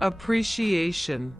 Appreciation.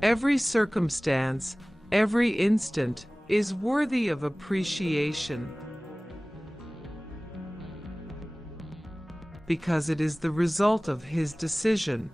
Every circumstance, every instant, is worthy of appreciation. Because it is the result of his decision.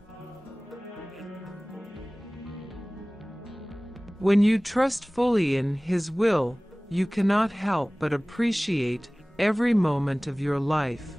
When you trust fully in his will, you cannot help but appreciate every moment of your life.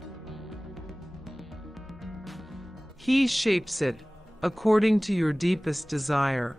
He shapes it according to your deepest desire.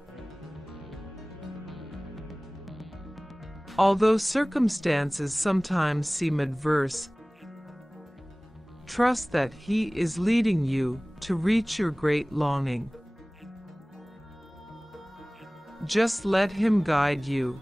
Although circumstances sometimes seem adverse, trust that He is leading you to reach your great longing. Just let Him guide you.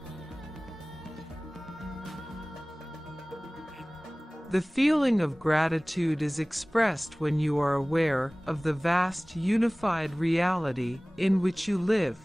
The feeling of gratitude is expressed when you are aware of the vast unified reality in which you live.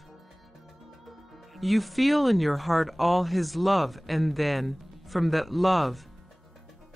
You feel in your heart all His love, and then, from that love,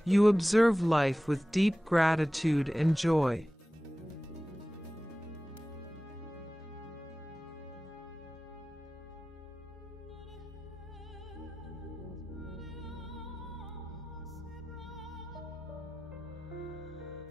you observe life with deep gratitude and joy.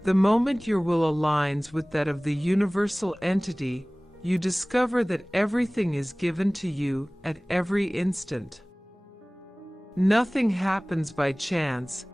The moment your will aligns with that of the universal entity, you discover that everything is given to you at every instant. Nothing happens by chance.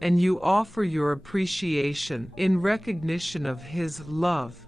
And you offer your appreciation in recognition of His love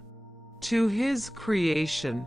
to His creation.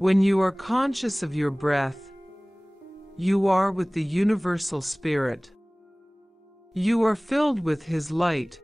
When you are conscious of your breath, you are with the universal spirit. You are filled with His light,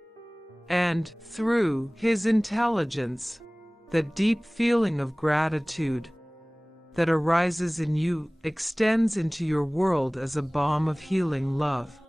and, through His intelligence, that deep feeling of gratitude that arises in you extends into your world as a balm of healing love.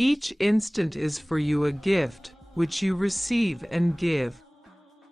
Each instant is for you a gift, which you receive and give.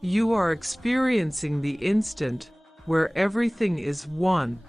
You are experiencing the instant, where everything is one.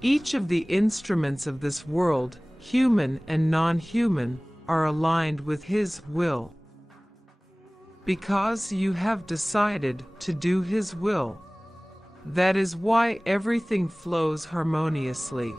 Each of the instruments of this world, human and non-human, are aligned with His will because you have decided to do His will. That is why everything flows harmoniously.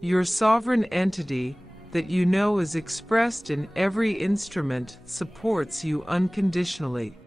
Your sovereign entity that you know is expressed in every instrument supports you unconditionally.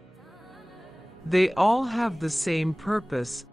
They all have the same purpose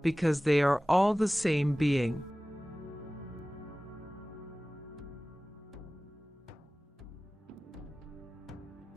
because they are all the same being.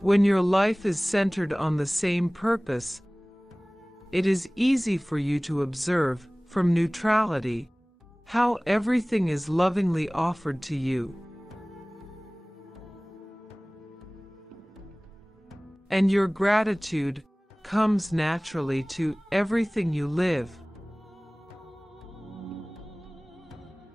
When your life is centered on the same purpose, it is easy for you to observe, from neutrality, how everything is lovingly offered to you. And your gratitude comes naturally to everything you live.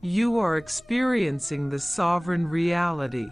You are experiencing the sovereign reality,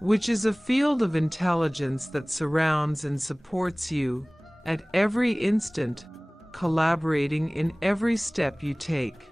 which is a field of intelligence that surrounds and supports you at every instant, collaborating in every step you take.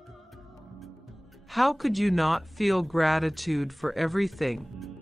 How could you not feel gratitude for everything?